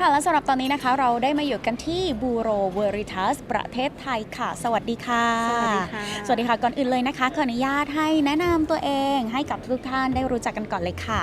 ค่ะและสำหรับตอนนี้นะคะเราได้มาอยู่กันที่บูโรเวอริทัสประเทศไทยค่ะ สวัสดีค่ะ สวัสดีค่ะ สวัสดีค่ะ ก่อนอื่นเลยนะคะขออนุญาตให้แนะนำตัวเองให้กับทุกท่านได้รู้จักกันก่อนเลยค่ะ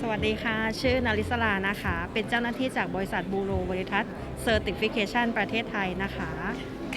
สวัสดีค่ะ ชื่อนาริสลานะคะ เป็นเจ้าหน้าที่จากบริษัทบูโรบริทัสเซอร์ติฟิเคชันประเทศไทยนะคะ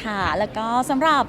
ค่ะ แล้วก็สำหรับ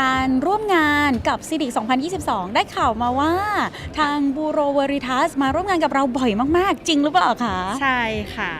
การร่วมงานกับซีดิ2022 ได้ข่าวมาว่า ทางบูโรเวอริทัสมาร่วมงานกับเราบ่อยมาก ๆ จริงหรือเปล่าคะ ใช่ค่ะ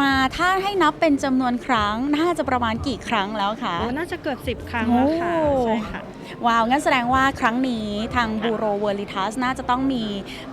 มาถ้าให้นับเป็นจำนวนครั้ง น่าจะประมาณกี่ครั้งแล้วคะ โอ้น่าจะเกือบ 10 ครั้งแล้วค่ะโอ้ ใช่ค่ะ ว้าว งั้นแสดงว่าครั้งนี้ทางบูโรเวอริทัสน่าจะต้องมี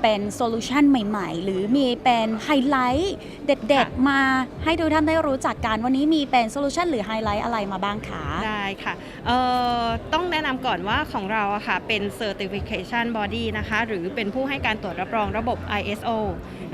เป็นโซลูชันใหม่ ๆ หรือมีเป็นไฮไลท์เด็ดค่ะๆมาให้ทุกท่านได้รู้จักกัน วันนี้มีเป็นโซลูชันหรือไฮไลท์อะไรมาบ้างคะ ได้ค่ะเอ่อต้องแนะนำก่อนว่าของเราอะค่ะเป็น Certification Body นะคะ หรือเป็นผู้ให้การตรวจรับรองระบบ ISO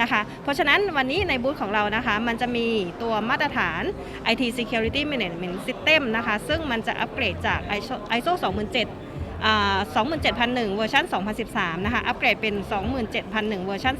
นะคะ เพราะฉะนั้นวันนี้ในบูธของเรานะคะ มันจะมีตัวมาตรฐาน IT Security Management System นะคะ ซึ่งมันจะอัปเกรดจาก ISO 27000อ่า27001 เวอร์ชัน2013 นะคะ อัปเกรดเป็น 27001 เวอร์ชัน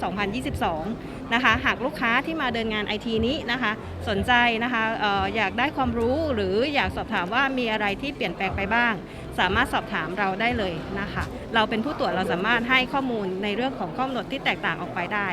2022 นะคะ หากลูกค้าที่มาเดินงานไอทีนี้นะคะ สนใจนะคะอออยากได้ความรู้หรืออยากสอบถามว่ามีอะไรที่เปลี่ยนแปลงไปบ้าง สามารถสอบถามเราได้เลยนะคะ เราเป็นผู้ตรวจเราสามารถให้ข้อมูลในเรื่องของข้อกำหนดที่แตกต่างออกไปได้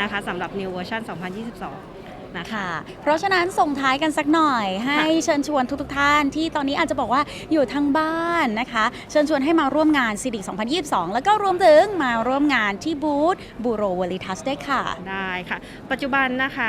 นะคะสำหรับ New Version 2022 นะคะค่ะเพราะฉะนั้นส่งท้ายกันสักหน่อย ให้เชิญชวนทุกๆท่านที่ตอนนี้อาจจะบอกว่าอยู่ทางบ้านนะคะ เชิญชวนให้มาร่วมงานซีดิ2022 แล้วก็รวมถึงมาร่วมงานที่บูธบูโรเวอริทัสด้วยค่ะ ได้ค่ะ ปัจจุบันนะคะ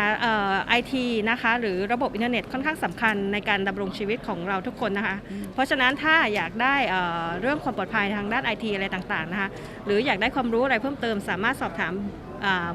ไอทีนะคะหรือระบบอินเทอร์เน็ตค่อนข้างสำคัญในการดำรงชีวิตของเราทุกคนนะคะอืมเพราะฉะนั้นถ้าอยากได้เอ่อเรื่องความปลอดภัยทางด้านไอทีอะไรต่างๆนะคะหรืออยากได้ความรู้อะไรเพิ่มเติมสามารถสอบถาม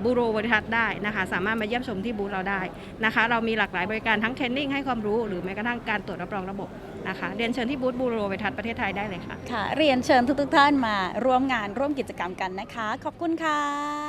บูโรบริทัศน์ได้นะคะสามารถมาเยี่ยมชมที่บูธเราได้นะคะเรามีหลากหลายบริการทั้งเทรนนิ่งให้ความรู้หรือแม้กระทั่งการตรวจรับรองระบบนะคะเรียนเชิญที่บูธบูโรบริทัศน์ประเทศไทยได้เลยค่ะค่ะ เรียนเชิญทุกๆท่านมาร่วมงานร่วมกิจกรรมกันนะคะ ขอบคุณค่ะ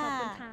ขอบคุณ